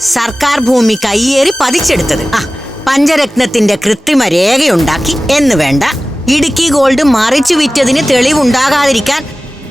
സർക്കാർ ഭൂമി കയ്യേറി പതിച്ചെടുത്തത്. ആ പഞ്ചരത്നത്തിന്റെ കൃത്രിമ രേഖയുണ്ടാക്കി. എന്ന് വേണ്ട ഇടുക്കി ഗോൾഡ് മറിച്ചു വിറ്റതിന് തെളിവുണ്ടാകാതിരിക്കാൻ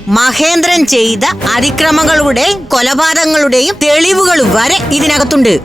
മഹേന്ദ്രൻ ചെയ്ത അതിക്രമങ്ങളുടെയും കൊലപാതകങ്ങളുടെയും തെളിവുകൾ വരെ ഇതിനകത്തുണ്ട്.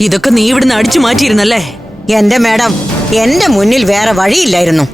ഇതൊക്കെ നീ ഇവിടുന്ന് അടിച്ചു മാറ്റിയിരുന്നല്ലേ? എന്റെ മേഡം എന്റെ മുന്നിൽ വേറെ വഴിയില്ലായിരുന്നു.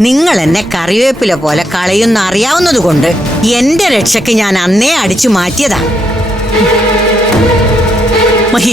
നിങ്ങൾ എന്നെ കറിവേപ്പില പോലെ കളയുന്ന അറിയാവുന്നതുകൊണ്ട് എന്റെ രക്ഷയ്ക്ക് ഞാൻ അന്നേ അടിച്ചു മാറ്റിയതാ. മഹി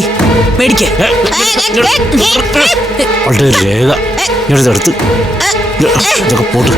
മേടിക്കേ. രേഖ ഇതൊക്കെ പോട്ട്.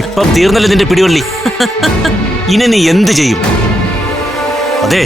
ഇപ്പം തീർന്നല്ലോ നിന്റെ പിടിവള്ളി. ഇനി നീ എന്ത് ചെയ്യും? അതെ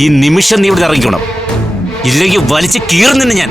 ഈ നിമിഷം നീ ഇവിടെ ഇറങ്ങിക്കണം. ഇല്ലെങ്കിൽ വലിച്ച് കീറുന്നു ഞാൻ.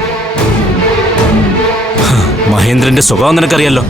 മഹേന്ദ്രന്റെ സ്വഭാവം നിനക്കറിയാലോ?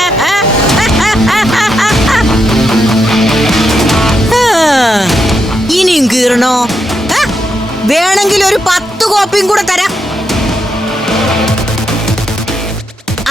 കോപ്പിയും കൂടെ തരാം.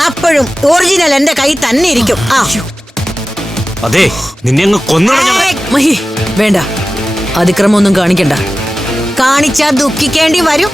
അപ്പോഴും ഒറിജിനൽ എന്റെ കൈ തന്നെ ഇരിക്കും. ആ. അതെ നിന്നെ അങ്ങ് കൊന്നു മഹി വേണ്ട. അതിക്രമമൊന്നും കാണിക്കണ്ട. കാണിച്ചാ ദുഃഖിക്കേണ്ടി വരും.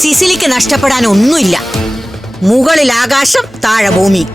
സിസിലിക്ക് നഷ്ടപ്പെടാൻ ഒന്നുമില്ല. മുകളിൽ ആകാശം താഴെ ഭൂമി.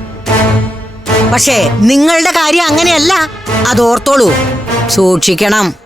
പക്ഷേ നിങ്ങളുടെ കാര്യം അങ്ങനെയല്ല. അതോർത്തോളൂ. സൂക്ഷിക്കണം.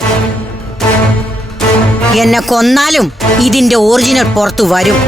എന്നെ കൊന്നാലും ഇതിന്റെ ഒറിജിനൽ പുറത്തു വരും.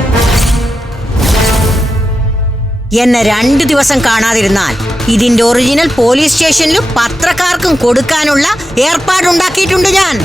എന്നെ രണ്ടു ദിവസം കാണാതിരുന്നാൽ ഇതിന്റെ ഒറിജിനൽ പോലീസ് സ്റ്റേഷനിലും പത്രക്കാർക്കും കൊടുക്കാനുള്ള ഏർപ്പാടുണ്ടാക്കിയിട്ടുണ്ട് ഞാൻ.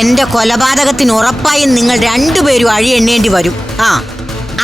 എന്റെ കൊലപാതകത്തിന് ഉറപ്പായും നിങ്ങൾ രണ്ടുപേരും അഴി എണ്ണേണ്ടി വരും. ആ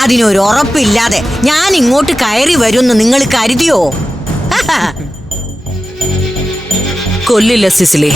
അതിനൊരു ഉറപ്പില്ലാതെ ഞാൻ ഇങ്ങോട്ട് കയറി വരുമെന്ന് നിങ്ങൾ കരുതിയോ? കൊല്ലില്ല സിസിലി.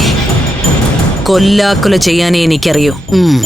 കൊല്ലാക്കൊല ചെയ്യാനേ എനിക്കറിയൂ. ഉം.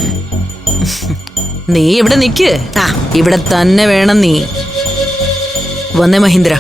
നീ ഇവിടെ നിക്ക്. ഇവിടെ തന്നെ വേണം നീ. വന്നേ മഹീന്ദ്ര.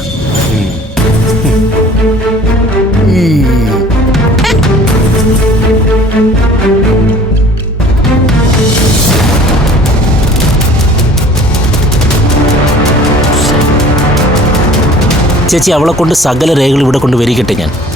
ചേച്ചി അവളെ കൊണ്ട് സകല രേഖകൾ ഇവിടെ കൊണ്ട് വരികട്ടെ ഞാൻ.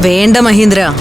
വേണ്ട മഹീന്ദ്ര.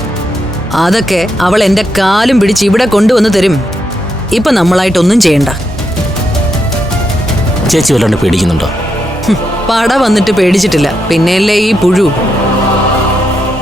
അതൊക്കെ അവൾ എന്റെ കാലും പിടിച്ച് ഇവിടെ കൊണ്ടുവന്ന് തരും. ഇപ്പൊ നമ്മളായിട്ടൊന്നും ചെയ്യണ്ട. ചേച്ചി വല്ലാണ്ട് പേടിക്കുന്നുണ്ടോ? പട വന്നിട്ട് പേടിച്ചിട്ടില്ല. പിന്നെയല്ലേ ഈ പുഴു.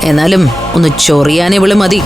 എന്നാലും ഒന്ന് ചൊറിയാൻ ഇവൾ മതി.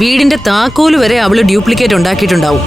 വീടിന്റെ താക്കോൽ വരെ അവൾ ഡ്യൂപ്ലിക്കേറ്റ് ഉണ്ടാക്കിയിട്ടുണ്ടാവും.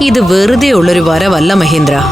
ഇത് വെറുതെ ഉള്ളൊരു വരവല്ല മഹേന്ദ്ര.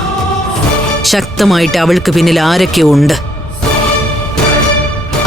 ശക്തമായിട്ട് അവൾക്ക് പിന്നിൽ ആരൊക്കെയോ ഉണ്ട്.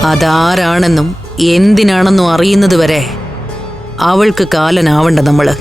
അതാരാണെന്നും എന്തിനാണെന്നും അറിയുന്നത് വരെ അവൾക്ക് കാലനാവണ്ട നമ്മൾ.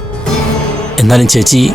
എന്നാലും ചേച്ചി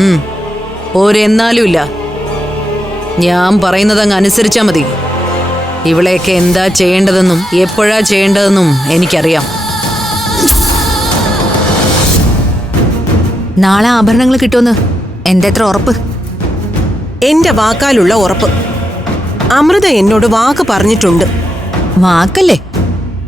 ഓരെന്നാലും ഒരെന്നാലും ഇല്ല ഞാൻ പറയുന്നത് അങ്ങ് അനുസരിച്ചാ മതി. ഇവളെയൊക്കെ എന്താ ചെയ്യേണ്ടതെന്നും എപ്പോഴാ ചെയ്യേണ്ടതെന്നും എനിക്കറിയാം. നാളെ ആഭരണങ്ങൾ കിട്ടുമെന്ന്. എന്റെ എത്ര ഉറപ്പ്. എന്റെ വാക്കാലുള്ള ഉറപ്പ്. അമൃത എന്നോട് വാക്ക് പറഞ്ഞിട്ടുണ്ട്. വാക്കല്ലേ?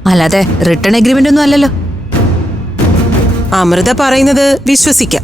അല്ലാതെ റിട്ടേൺ അഗ്രിമെന്റ് ഒന്നും അല്ലല്ലോ. അമൃത പറയുന്നത് വിശ്വസിക്കാം.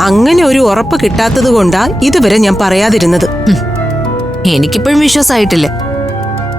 അങ്ങനെ ഒരു ഉറപ്പ് കിട്ടാത്തത് കൊണ്ടാ ഇതുവരെ ഞാൻ പറയാതിരുന്നത്. എനിക്കിപ്പോഴും വിശ്വാസമായിട്ടില്ല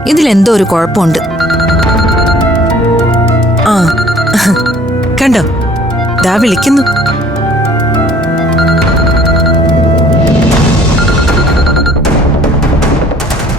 ഇതിലെന്തോ ഒരു കുഴപ്പമുണ്ട്. ആ കണ്ടോ? ദാ വിളിക്കുന്നു.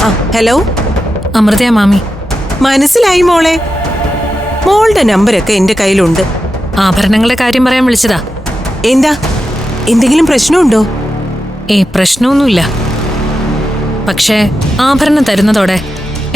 ആ ഹലോ? അമൃതയാ മാമി. മനസ്സിലായി മോളെ. മോളുടെ നമ്പരൊക്കെ എന്റെ കയ്യിലുണ്ട്. ആഭരണങ്ങളുടെ കാര്യം പറയാൻ വിളിച്ചതാ. എന്താ? എന്തെങ്കിലും പ്രശ്നമുണ്ടോ? ഏ പ്രശ്നമൊന്നുമില്ല. പക്ഷേ ആഭരണം തരുന്നതോടെ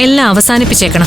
എല്ലാം അവസാനിപ്പിച്ചേക്കണം.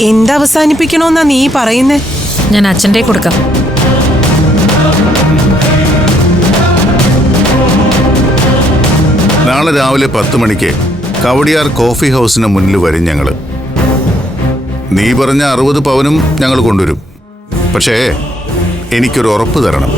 എന്താ അവസാനിപ്പിക്കണോന്നാ നീ പറയുന്നേ? ഞാൻ അച്ഛന്റെ കൊടുക്കാം. നാളെ രാവിലെ പത്ത് മണിക്ക് കവടിയാർ കോഫി ഹൗസിന് മുന്നിൽ വരും ഞങ്ങൾ നീ പറഞ്ഞ അറുപത് പവനും ഞങ്ങൾ കൊണ്ടുവരും. പക്ഷേ എനിക്കൊരു ഉറപ്പ് തരണം.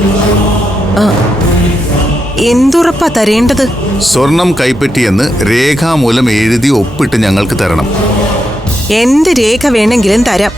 എന്തുറപ്പാ തരേണ്ടത്? സ്വർണം കൈപ്പറ്റിയെന്ന് രേഖാമൂലം എഴുതി ഒപ്പിട്ട് ഞങ്ങൾക്ക് തരണം. എന്ത് രേഖ വേണമെങ്കിലും തരാം.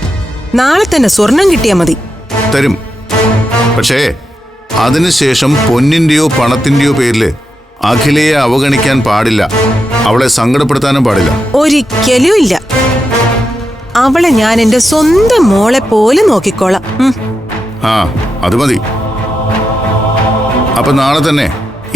നാളെ തന്നെ സ്വർണം കിട്ടിയാ മതി. തരും. പക്ഷേ അതിനുശേഷം പൊന്നിന്റെയോ പണത്തിന്റെയോ പേരിൽ അഖിലയെ അവഗണിക്കാൻ പാടില്ല. അവളെ സങ്കടപ്പെടുത്താനും പാടില്ല. ഒരിക്കലും ഇല്ല. അവളെ ഞാൻ എന്റെ സ്വന്തം മോളെ പോലെ നോക്കിക്കോളാം. ആ അത് മതി. അപ്പൊ നാളെ തന്നെ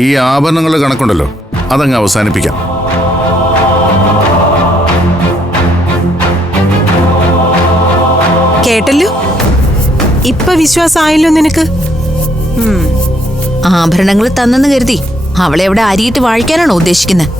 ഈ ആഭരണങ്ങളുടെ കണക്കുണ്ടല്ലോ അതങ്ങ് അവസാനിപ്പിക്കാം. കേട്ടല്ലോ? ഇപ്പൊ വിശ്വാസമായല്ലോ നിനക്ക്? ആഭരണങ്ങൾ തന്നെന്ന് കരുതി അവളെ അവിടെ അരിയിട്ട് വാഴിക്കാനാണോ ഉദ്ദേശിക്കുന്നത്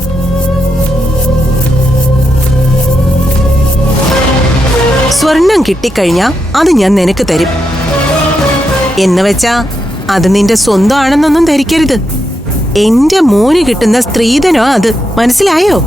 സ്വർണം കിട്ടിക്കഴിഞ്ഞാ അത് ഞാൻ നിനക്ക് തരും. എന്ന് വെച്ചാ അത് നിന്റെ സ്വന്തമാണെന്നൊന്നും ധരിക്കരുത്. എന്റെ മോന് കിട്ടുന്ന സ്ത്രീധനോ അത്. മനസ്സിലായോ?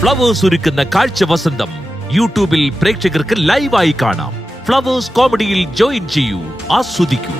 ഫ്ലവേഴ്സ് ഒരുക്കുന്ന കാഴ്ച വസന്തം യൂട്യൂബിൽ പ്രേക്ഷകർക്ക് ലൈവായി കാണാം. ഫ്ലവേഴ്സ് കോമഡിയിൽ ജോയിൻ ചെയ്യൂ ആസ്വദിക്കൂ.